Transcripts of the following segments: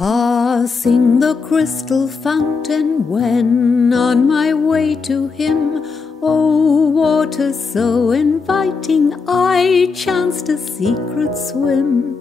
Passing the crystal fountain when on my way to him, oh, water so inviting, I chanced a secret swim.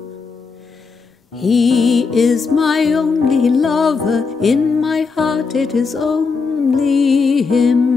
He is my only lover, in my heart it is only him.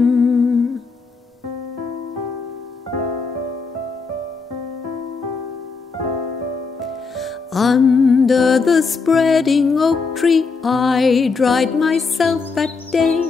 Under the spreading oak tree, I dried myself that day.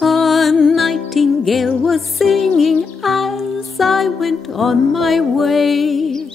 A nightingale was singing as I went on my way.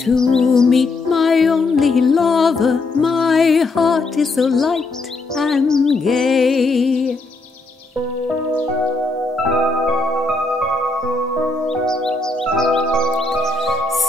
To meet my only lover, my heart is so light and gay.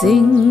Sing,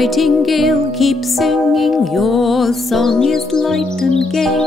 nightingale, keep singing. Your song is light and gay.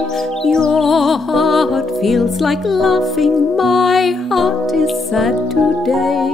Your heart feels like laughing. My heart is sad today.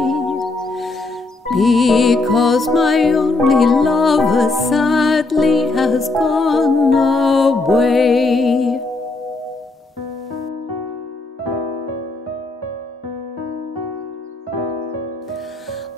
Because my only lover sadly has gone away.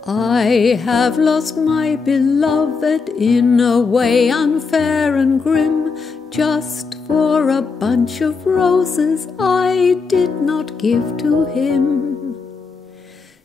I have lost my beloved in a way unfair and grim, just for a bunch of roses I did not give to him.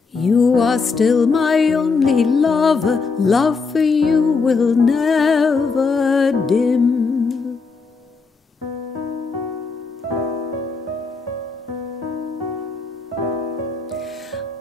You are still my only lover, love for you will never dim.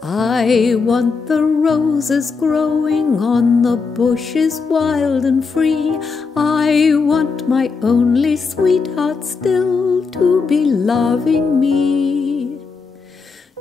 I want the roses growing on the bushes wild and free. I want my only sweetheart still to be loving me.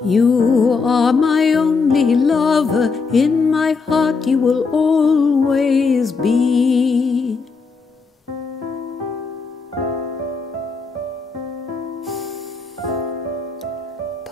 You are my only lover, in my heart you will always be.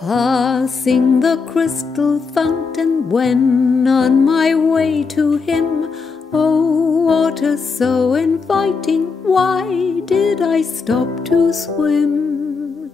Passing the crystal fountain when on my way to him, oh, water so inviting, why did I stop to swim?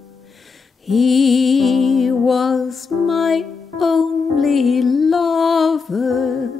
He was my only lover.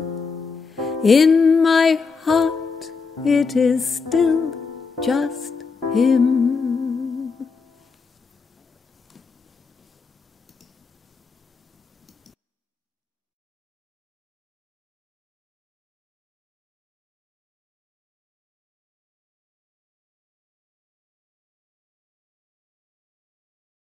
In my heart, it is still just him.